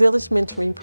really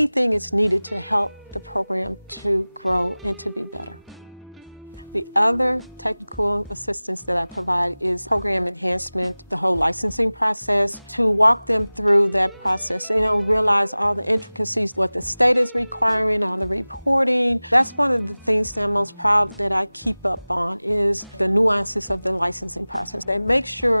They make sure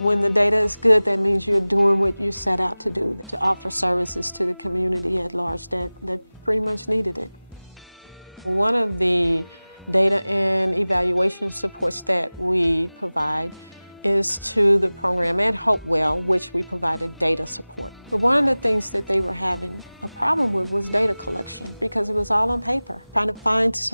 when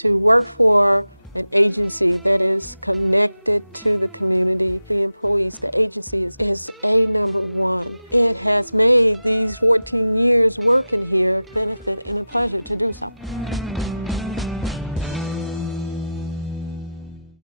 To work